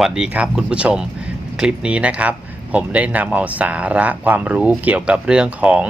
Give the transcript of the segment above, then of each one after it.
สวัสดีครับคุณผู้ชมคลิปนี้นะครับ ผมได้นำเอาสาระความรู้เกี่ยวกับเรื่องของ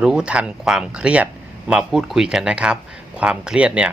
รู้ทันความเครียดมาพูดคุยกันนะครับ ความเครียดเนี่ย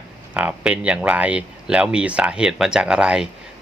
เป็นอย่างไร แล้วมีสาเหตุมาจากอะไร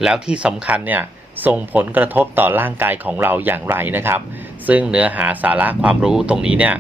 แล้วที่สำคัญเนี่ยส่งผลกระทบต่อร่างกายของเราอย่างไรนะครับ ซึ่งเนื้อหาสาระความรู้ตรงนี้เนี่ย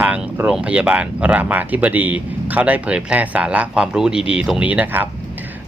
ทางโรงพยาบาลรามาธิบดี เขาได้เผยแพร่สาระความรู้ดีๆ ตรงนี้นะครับ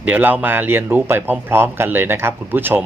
เดี๋ยวเรามาเรียนรู้ไปพร้อม ๆ กันเลยนะครับ คุณผู้ชม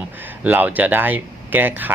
เราจะได้แก้ไข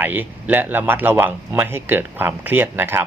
และระมัดระวังไม่ให้เกิดความเครียดนะครับ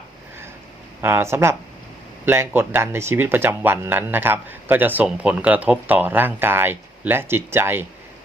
สำหรับแรงกดดันในชีวิตประจำวันนั้นนะครับ ก็จะส่งผลกระทบต่อร่างกายและจิตใจ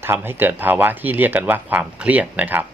ทำให้เกิดภาวะที่เรียกกันว่าความเครียดนะครับ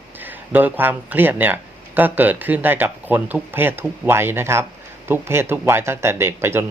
โดยความเครียดเนี่ยก็เกิดขึ้นได้กับคนทุกเพศทุกวัยนะครับ ทุกเพศทุกวัยตั้งแต่เด็กไปจน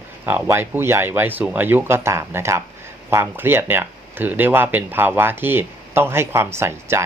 วัยผู้ใหญ่วัยสูงอายุก็ตามนะครับ ความเครียดเนี่ย ถือได้ว่าเป็นภาวะที่ต้องให้ความใส่ใจ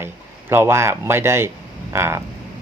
เพราะว่าไม่ได้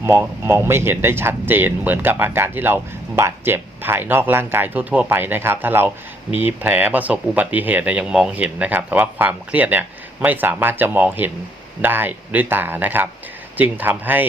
มองมองไม่เห็นได้ชัดเจน เหมือนกับอาการที่เราบาดเจ็บภายนอกร่างกายทั่ว ๆ ไปนะครับ ถ้าเรามีแผลประสบอุบัติเหตุเนี่ยยังมองเห็นนะครับ แต่ว่าความเครียดเนี่ยไม่สามารถจะมองเห็นได้ด้วยตานะครับ จึงทำให้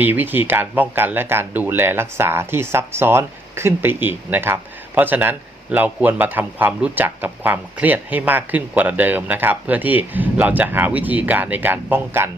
มีวิธีการป้องกันและการดูแลรักษาที่ซับซ้อนขึ้นไปอีกนะครับ เพราะฉะนั้น เราควรมาทำความรู้จักกับความเครียดให้มากขึ้นกว่าเดิมนะครับ เพื่อที่เราจะหาวิธีการในการป้องกัน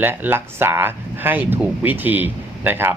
และรักษาให้ถูกวิธีนะครับ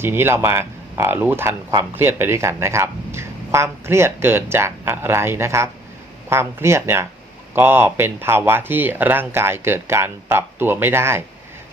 ทีนี้เรามาอ่ารู้ทันความเครียดไปด้วยกันนะครับ ความเครียดเกิดจากอะไรนะครับ ความเครียดเนี่ยก็เป็นภาวะที่ร่างกายเกิดการปรับตัวไม่ได้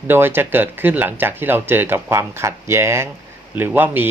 โดยจะเกิดขึ้นหลังจากที่เราเจอกับความขัดแย้ง หรือว่ามี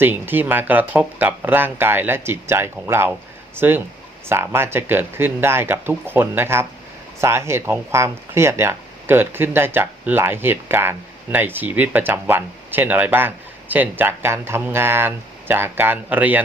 สิ่งที่มากระทบกับร่างกายและจิตใจของเรา ซึ่งสามารถจะเกิดขึ้นได้กับทุกคนนะครับ สาเหตุของความเครียดเนี่ยเกิดขึ้นได้จากหลายเหตุการณ์ในชีวิตประจำวัน เช่นอะไรบ้าง เช่น จากการทำงาน จากการเรียน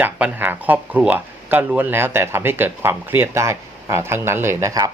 จากปัญหาครอบครัว ก็ล้วนแล้วแต่ทำให้เกิดความเครียดได้อ่าทั้งนั้นเลยนะครับ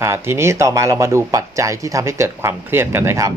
อ่าทีนี้ต่อมาเรามาดูปัจจัยที่ทำให้เกิดความเครียดกันนะครับ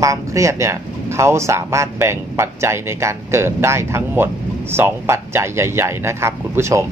ความเครียดเนี่ยเขาสามารถแบ่งปัจจัยในการเกิดได้ทั้งหมด 2 ปัจจัยใหญ่ ๆ นะครับ คุณผู้ชม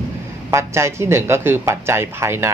ปัจจัยที่ 1 ก็คือปัจจัยภายใน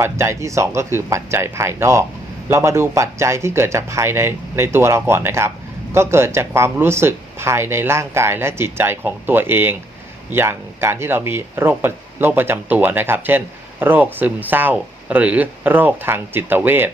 ปัจจัยที่ 2 ก็คือปัจจัยภายนอก เรามาดูปัจจัยที่เกิดจากภายในในตัวเราก่อนนะครับ ก็เกิดจากความรู้สึกภายในร่างกายและจิตใจของตัวเอง อย่างการที่เรามีโรคโรคประจำตัวนะครับ เช่น โรคซึมเศร้า หรือโรคทางจิตเวช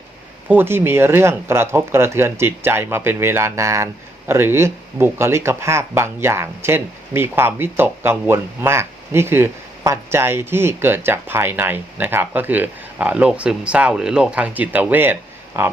ผู้ที่มีเรื่องกระทบกระเทือนจิตใจมาเป็นเวลานาน หรือบุคลิกภาพบางอย่าง เช่น มีความวิตกกังวลมาก นี่คือปัจจัยที่เกิดจากภายในนะครับ ก็คืออโรคซึมเศร้า หรือโรคทางจิตเวช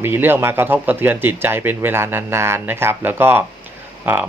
มีเรื่องมากระทบกระเทือนจิตใจเป็นเวลานานๆนะครับ แล้วก็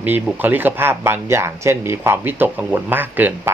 มีบุคลิกภาพบางอย่าง เช่น มีความวิตกกังวลมากเกินไป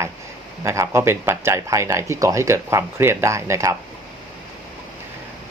นะครับ ก็เป็นปัจจัยภายในที่ก่อให้เกิดความเครียดได้นะครับ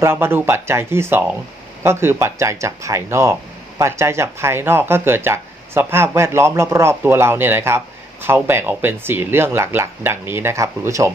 เรามาดูปัจจัยที่ 2 ก็คือปัจจัยจากภายนอก ปัจจัยจากภายนอกก็เกิดจากสภาพแวดล้อมรอบๆตัวเราเนี่ยนะครับเขาแบ่งออกเป็น 4 เรื่องหลักๆ ดังนี้นะครับคุณผู้ชม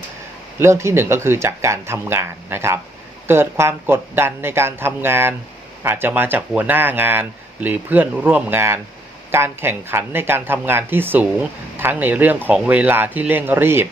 เรื่องที่ 1 ก็คือจากการทำงานนะครับ เกิดความกดดันในการทำงาน อาจจะมาจากหัวหน้างาน หรือเพื่อนร่วมงาน การแข่งขันในการทำงานที่สูง ทั้งในเรื่องของเวลาที่เร่งรีบ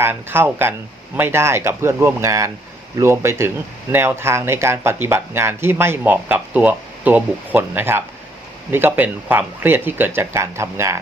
การเข้ากันไม่ได้กับเพื่อนร่วมงาน รวมไปถึงแนวทางในการปฏิบัติงานที่ไม่เหมาะกับตัวตัวบุคคลนะครับ นี่ก็เป็นความเครียดที่เกิดจากการทำงาน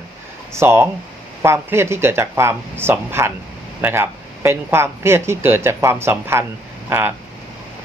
2. ความเครียดที่เกิดจากความสัมพันธ์นะครับ เป็นความเครียดที่เกิดจากความสัมพันธ์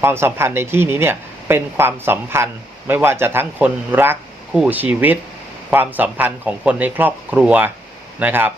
ความสัมพันธ์ในที่นี้เนี่ยเป็นความสัมพันธ์ไม่ว่าจะทั้งคนรักคู่ชีวิต ความสัมพันธ์ของคนในครอบครัวนะครับ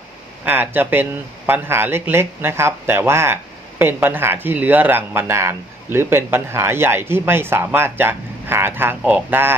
อาจจะเป็นปัญหาเล็กๆนะครับ แต่ว่า เป็นปัญหาที่เลื้อรังมานาน หรือเป็นปัญหาใหญ่ที่ไม่สามารถจะหาทางออกได้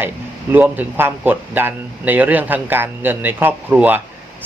รวมถึงความกดดันในเรื่องทางการเงินในครอบครัว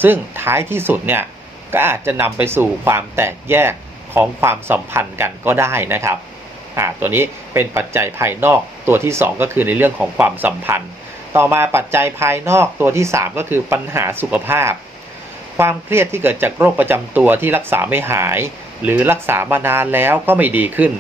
ซึ่งท้ายที่สุดเนี่ยก็อาจจะนำไปสู่ความแตกแยกของความสัมพันธ์กันก็ได้นะครับอ่าตัวนี้เป็นปัจจัยภายนอกตัวที่ 2 ก็คือในเรื่องของความสัมพันธ์ ต่อมาปัจจัยภายนอกตัวที่ 3 ก็คือปัญหาสุขภาพ ความเครียดที่เกิดจากโรคประจำตัวที่รักษาไม่หาย หรือรักษามานานแล้วก็ไม่ดีขึ้น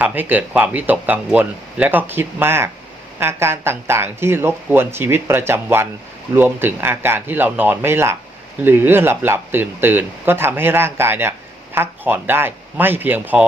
ทำให้เกิดความวิตกกังวลและก็คิดมาก อาการต่างๆที่รบกวนชีวิตประจำวัน รวมถึงอาการที่เรานอนไม่หลับ หรือหลับหลับตื่นตื่นก็ทำให้ร่างกายเนี่ยพักผ่อนได้ไม่เพียงพอ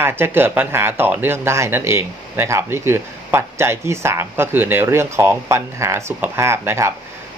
อาจจะเกิดปัญหาต่อเนื่องได้นั่นเองนะครับ นี่คือปัจจัยที่ 3 ก็คือในเรื่องของปัญหาสุขภาพนะครับ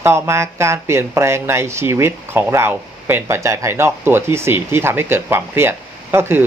ต่อมาการเปลี่ยนแปลงในชีวิตของเราเป็นปัจจัยภายนอกตัวทีสี่4 ที่ทำให้เกิดความเครียด ก็คือ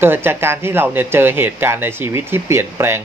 เกิดจากการที่เราเนี่ยเจอเหตุการณ์ในชีวิตที่เปลี่ยนแปลง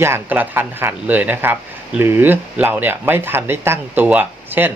อย่างกระทันหันเลยนะครับ หรือเราเนี่ยไม่ทันได้ตั้งตัว เช่น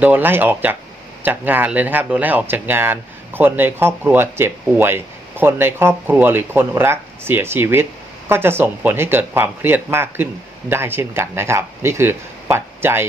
โดนไล่ออกจากจากงานเลยนะครับ โดนไล่ออกจากงาน คนในครอบครัวเจ็บป่วย คนในครอบครัวหรือคนรักเสียชีวิต ก็จะส่งผลให้เกิดความเครียดมากขึ้นได้เช่นกันนะครับ นี่คือปัจจัย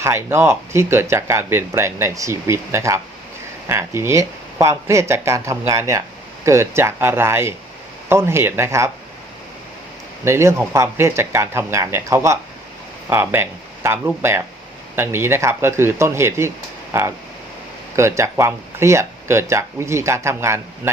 ภายนอกที่เกิดจากการเปลี่ยนแปลงในชีวิตนะครับอ่าทีนี้ความเครียดจากการทำงานเนี่ยเกิดจากอะไรต้นเหตุนะครับ ในเรื่องของความเครียดจากการทำงานเนี่ยเขาก็แบ่งตามรูปแบบดังนี้นะครับ ก็คือต้นเหตุที่เกิดจากความเครียดเกิดจากวิธีการทำงานใน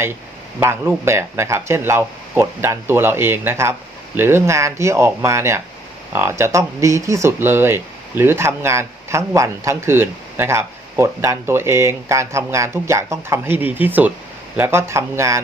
บางรูปแบบนะครับ เช่นเรากดดันตัวเราเองนะครับ หรืองานที่ออกมาเนี่ยจะต้องดีที่สุดเลย หรือทำงานทั้งวันทั้งคืนนะครับ กดดันตัวเองการทำงานทุกอย่างต้องทำให้ดีที่สุด แล้วก็ทำงาน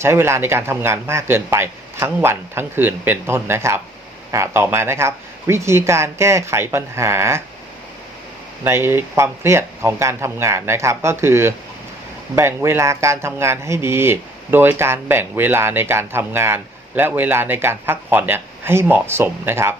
ใช้เวลาในการทำงานมากเกินไปทั้งวันทั้งคืนเป็นต้นนะครับต่อมานะครับ วิธีการแก้ไขปัญหา ในความเครียดของการทำงานนะครับก็คือ แบ่งเวลาการทำงานให้ดี โดยการแบ่งเวลาในการทำงาน และเวลาในการพักผ่อนเนี่ยให้เหมาะสมนะครับ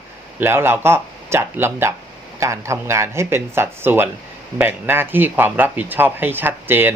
แล้วเราก็จัดลำดับ การทำงานให้เป็นสัดส่วน แบ่งหน้าที่ความรับผิดชอบให้ชัดเจน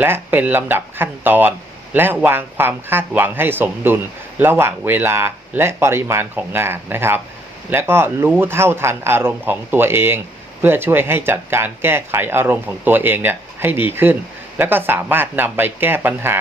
และเป็นลำดับขั้นตอน และวางความคาดหวังให้สมดุล ระหว่างเวลาและปริมาณของงานนะครับ และก็รู้เท่าทันอารมณ์ของตัวเอง เพื่อช่วยให้จัดการแก้ไขอารมณ์ของตัวเองเนี่ยให้ดีขึ้น แล้วก็สามารถนำไปแก้ปัญหา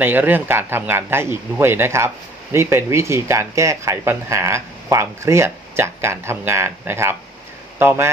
ในเรื่องการทำงานได้อีกด้วยนะครับ นี่เป็นวิธีการแก้ไขปัญหาความเครียดจากการทำงานนะครับ ต่อมา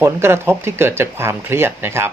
ผลกระทบที่เกิดจากความเครียดนะครับ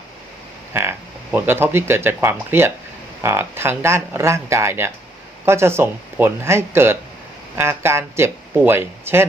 ผลกระทบที่เกิดจากความเครียดทางด้านร่างกายเนี่ยก็จะส่งผลให้เกิดอาการเจ็บป่วย เช่น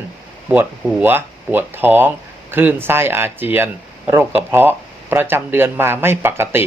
ปวดหัว ปวดท้อง คลื่นไส้อาเจียน โรคกระเพาะ ประจำเดือนมาไม่ปกติ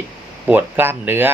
ปวดกล้ามเนื้อ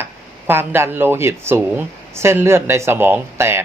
ความดันโลหิตสูง เส้นเลือดในสมองแตก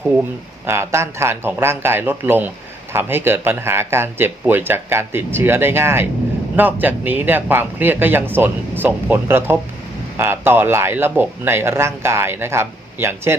ภูมิต้านทานของร่างกายลดลง ทำให้เกิดปัญหาการเจ็บป่วยจากการติดเชื้อได้ง่าย นอกจากนี้เนี่ยความเครียดก็ยังสนส่งผลกระทบต่อหลายระบบในร่างกายนะครับ อย่างเช่น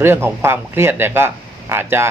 เรื่องของความเครียดเนี่ยก็อาจจะ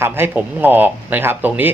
ทำให้ผมงอกนะครับ ตรงนี้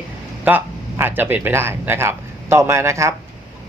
ก็อาจจะเป็นไปได้นะครับ ต่อมานะครับ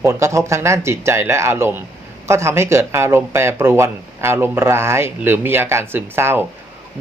ผลกระทบทางด้านจิตใจและอารมณ์ ก็ทำให้เกิดอารมณ์แปรปรวน อารมณ์ร้าย หรือมีอาการซึมเศร้า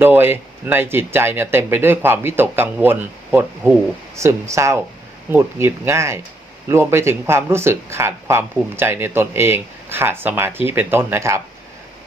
โดยในจิตใจเนี่ยเต็มไปด้วยความวิตกกังวล หดหู่ ซึมเศร้า หงุดหงิดง่าย รวมไปถึงความรู้สึกขาดความภูมิใจในตนเอง ขาดสมาธิเป็นต้นนะครับ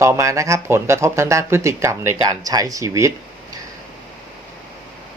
ต่อมานะครับผลกระทบทางด้านพฤติกรรมในการใช้ชีวิต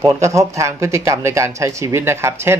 ผลกระทบทางพฤติกรรมในการใช้ชีวิตนะครับ เช่น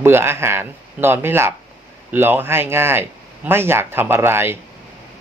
เบื่ออาหาร นอนไม่หลับ ร้องไห้ง่าย ไม่อยากทำอะไร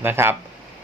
นะครับ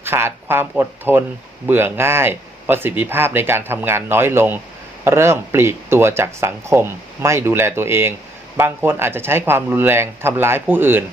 ขาดความอดทน เบื่อง่าย ประสิทธิภาพในการทำงานน้อยลง เริ่มปลีกตัวจากสังคม ไม่ดูแลตัวเอง บางคนอาจจะใช้ความรุนแรงทำร้ายผู้อื่น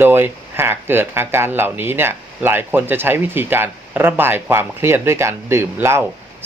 โดยหากเกิดอาการเหล่านี้เนี่ยหลายคนจะใช้วิธีการระบายความเครียดด้วยการดื่มเหล้า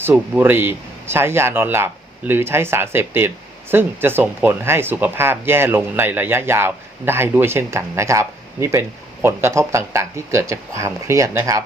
สูบบุหรี่ ใช้ยานอนหลับ หรือใช้สารเสพติด ซึ่งจะส่งผลให้สุขภาพแย่ลงในระยะยาวได้ด้วยเช่นกันนะครับ นี่เป็นผลกระทบต่างๆ ที่เกิดจากความเครียดนะครับ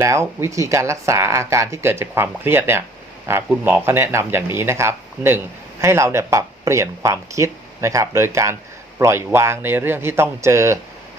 แล้ววิธีการรักษาอาการที่เกิดจากความเครียดเนี่ยคุณหมอก็แนะนำอย่างนี้นะครับ 1. ให้เราเนี่ยปรับเปลี่ยนความคิดนะครับ โดยการปล่อยวางในเรื่องที่ต้องเจอ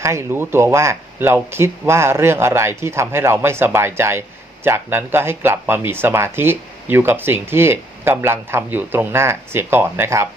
ให้รู้ตัวว่าเราคิดว่าเรื่องอะไรที่ทำให้เราไม่สบายใจ จากนั้นก็ให้กลับมามีสมาธิอยู่กับสิ่งที่กำลังทำอยู่ตรงหน้าเสียก่อนนะครับ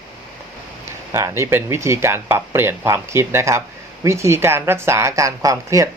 อ่านี่เป็นวิธีการปรับเปลี่ยนความคิดนะครับ วิธีการรักษาอาการความเครียด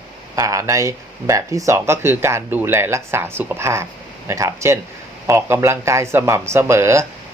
ใน แบบที่ 2 ก็คือการดูแลรักษาสุขภาพนะครับ เช่น ออกกำลังกายสม่ำเสมอ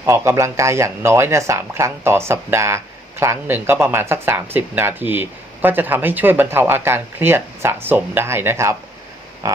ออกกำลังกายอย่างน้อยเนี่ยสครั้งต่อสัปดาห์ ครั้งหนึ่งก็ประมาณสัก 30 นาที ก็จะทำให้ช่วยบรรเทาอาการเครียดสะสมได้นะครับ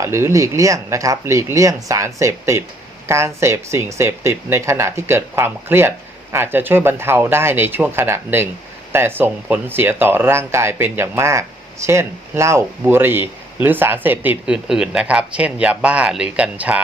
หรือหลีกเลี่ยงนะครับ หลีกเลี่ยงสารเสพติด การเสพสิ่งเสพติดในขณะที่เกิดความเครียด อาจจะช่วยบรรเทาได้ในช่วงขณะหนึ่ง แต่ส่งผลเสียต่อร่างกายเป็นอย่างมาก เช่นเหล้าบุหรี่ หรือสารเสพติดอื่นๆนะครับ เช่นยาบ้าหรือกัญชา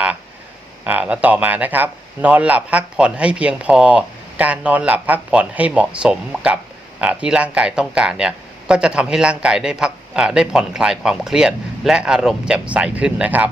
อ่าแล้วต่อมานะครับ นอนหลับพักผ่อนให้เพียงพอ การนอนหลับพักผ่อนให้เหมาะสมกับอ่าที่ร่างกายต้องการเนี่ยก็จะทำให้ร่างกายได้พักอ่าได้ผ่อนคลายความเครียด และอารมณ์แจ่มใสขึ้นนะครับ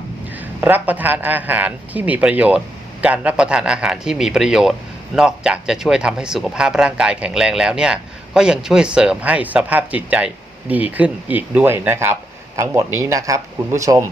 รับประทานอาหารที่มีประโยชน์ การรับประทานอาหารที่มีประโยชน์ นอกจากจะช่วยทำให้สุขภาพร่างกายแข็งแรงแล้วเนี่ยก็ยังช่วยเสริมให้สภาพจิตใจดีขึ้นอีกด้วยนะครับ ทั้งหมดนี้นะครับ คุณผู้ชม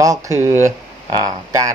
ก็คืออการ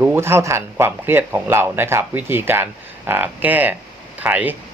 รู้เท่าทันความเครียดของเรานะครับ วิธีการแก้ไข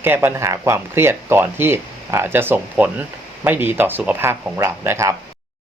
แก้ปัญหาความเครียดก่อนที่จะส่งผลไม่ดีต่อสุขภาพของเรานะครับ